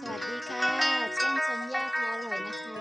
สวัสดีค่ะช่องชัญญาพาอร่อยนะคะ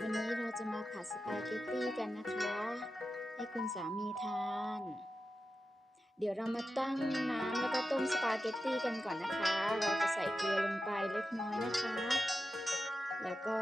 วันนี้เราจะมาผัดสปาเกตตี้กันนะคะ ให้คุณสามีทาน เดี๋ยวเรามาตั้งน้ำแล้วก็ต้มสปาเกตตี้กันก่อนนะคะ เราจะใส่เกลือลงไปเล็กน้อยนะคะ แล้วก็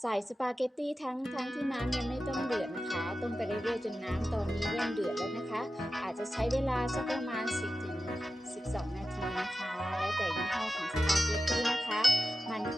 ใส่สปาเกตตี้ทั้งทั้งที่น้ำยังไม่ต้องเดือดนะคะ ต้มไปเรื่อยๆจนน้ำตอนนี้เริ่มเดือดแล้วนะคะ อาจจะใช้เวลาสักประมาณ 10ถึง12 นาทีนะคะ แล้วแต่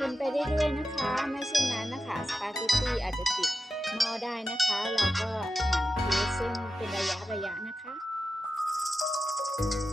มันขึ้นไปเรื่อยๆนะคะ ไม่เช่นนั้นนะคะสปาเกตตี้อาจจะติดหม้อได้นะคะ เราก็หมั่นเทเส้นเป็นระยะระยะนะคะ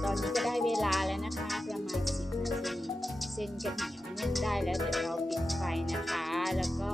ตอนนี้ก็ได้เวลาแล้วนะคะ ประมาณ 10 นาที เส้นก็เหนียวนุ่มได้แล้วเดี๋ยวเราปิดไฟนะคะ แล้วก็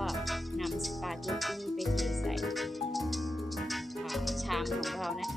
นำสปาเกตตี้ไปเทใส่อ่าชามของเรานะคะ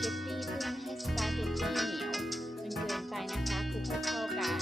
เกตตี้เพื่อไม่ให้สปาเกตตี้เหนียวจนเกินไปนะคะคลุกให้เข้ากัน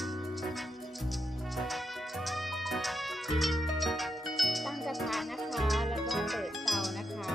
ตั้งกระทะนะคะ แล้วก็เปิดเตานะคะ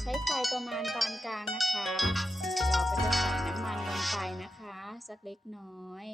ใช้ไฟประมาณปานกลางนะคะ เราก็จะใส่น้ำมันลงไปนะคะ สักเล็กน้อย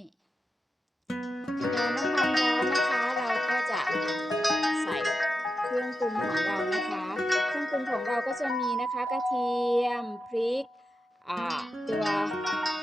พอน้ำมันร้อนนะคะ เราก็จะใส่เครื่องปรุงของเรานะคะ เครื่องปรุงของเราก็จะมีนะคะ กระเทียมพริก ตัว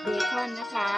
เบคอนนะคะ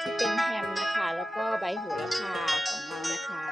ที่เป็นแฮมนะคะ แล้วก็ใบโหระพาของเรานะคะ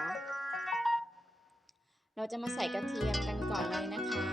เราจะมาใส่กระเทียมกันก่อนเลยนะคะ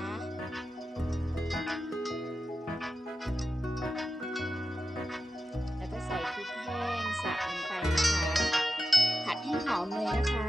แล้วก็ใส่พริกแห้งสับลงไปนะคะผัดให้หอมเลยนะคะ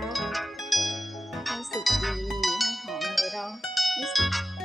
ให้สุกดีให้หอมเลยเรา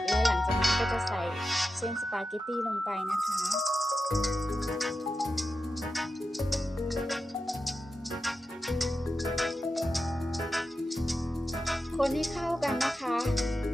แล้วหลังจากนั้นก็จะใส่ เส้นสปาเกตตี้ลงไปนะคะคนให้เข้ากันนะคะ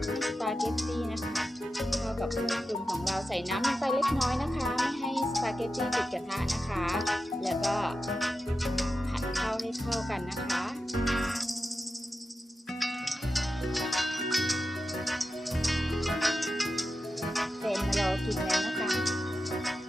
ให้สปาเกตตี้นะคะเข้ากับเครื่องปรุงของเราใส่น้ำลงไปเล็กน้อยนะคะ ไม่ให้สปาเกตตี้ติดกระทะนะคะ แล้วก็ผัดเข้าให้เข้ากันนะคะ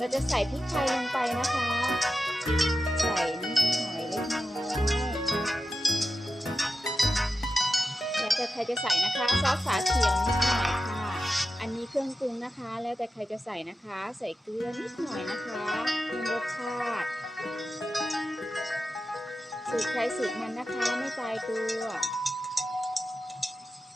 เราจะใส่พริกไทยลงไปนะคะ ใส่นิดหน่อยเล็กน้อยแล้วแต่ใครจะใส่นะคะซอสฝาเขียวนิดหน่อยค่ะ อันนี้เครื่องปรุงนะคะ แล้วแต่ใครจะใส่นะคะ ใส่เกลือนิดหน่อยนะคะปรุงรสชาติสูตรใครสูตรมันนะคะไม่ตายตัว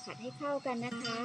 ผัดให้เข้ากันนะคะ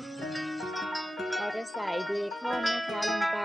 เราจะใส่เบคอนนะคะลงไป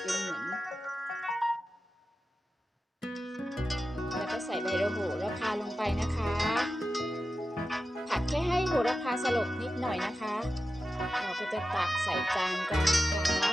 เป็นเหมือนแล้วก็ใส่ใบระโหระพาลงไปนะคะ ผัดแค่ให้โหระพาสลบนิดหน่อยนะคะ เราก็จะตักใส่จานกันนะคะ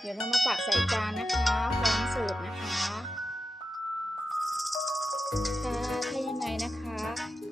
เดี๋ยวเรามาตักใส่จานนะคะพร้อมเสิร์ฟนะคะ ค่ะ ถ้ายังไงนะคะ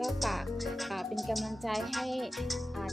ก็ฝากเป็นกำลังใจให้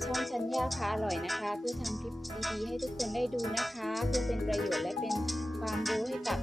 ช่องชันย่าพาอร่อยนะคะ เพื่อทำคลิปดีๆให้ทุกคนได้ดูนะคะ เพื่อเป็นประโยชน์และเป็นความรู้ให้กับ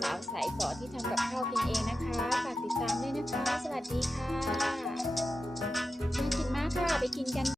สาวๆสายฝอที่ทำกับข้าวกินเองนะคะฝากติดตามด้วยนะคะ สวัสดีค่ะน่ากินมากค่ะไปกินกัน